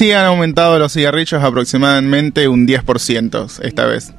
Sí, han aumentado los cigarrillos aproximadamente un 10% esta vez.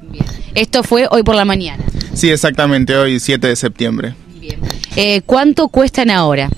Esto fue hoy por la mañana. Sí, exactamente, hoy 7 de septiembre. Eh, ¿Cuánto cuestan ahora?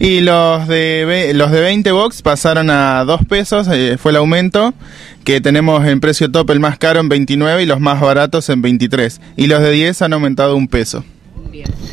Y los de, los de 20 box pasaron a 2 pesos, eh, fue el aumento, que tenemos en precio top el más caro en 29 y los más baratos en 23. Y los de 10 han aumentado un peso.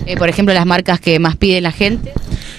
Eh, por ejemplo, las marcas que más pide la gente.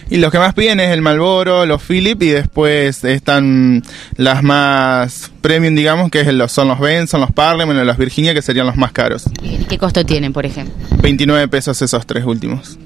Y los que más piden es el Malboro, los Philip y después están las más premium, digamos, que son los Benson, los Parliament o los Virginia, que serían los más caros. ¿Y qué costo tienen, por ejemplo? 29 pesos esos tres últimos.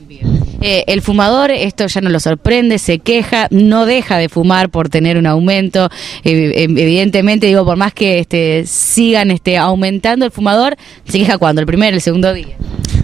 Eh, el fumador, esto ya no lo sorprende, se queja, no deja de fumar por tener un aumento. Eh, eh, evidentemente, digo, por más que este, sigan este, aumentando el fumador, se queja cuando, el primer, el segundo día.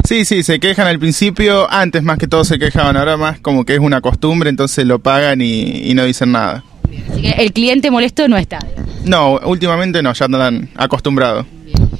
Sí, sí, se quejan al principio, antes más que todo se quejaban, ahora más como que es una costumbre, entonces lo pagan y, y no dicen nada. Así que el cliente molesto no está. No, últimamente no, ya están acostumbrados.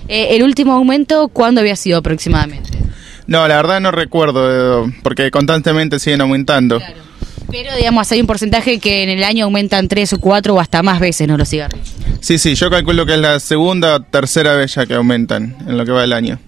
Eh, el último aumento, ¿cuándo había sido aproximadamente? No, la verdad no recuerdo, porque constantemente siguen aumentando. Pero, digamos, hay un porcentaje que en el año aumentan tres o cuatro o hasta más veces, ¿no? Los cigarrillos. Sí, sí, yo calculo que es la segunda o tercera vez ya que aumentan en lo que va el año.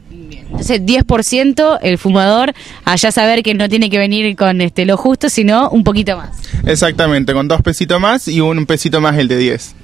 Entonces, 10% el fumador, allá saber que no tiene que venir con este lo justo, sino un poquito más. Exactamente, con dos pesitos más y un pesito más el de 10.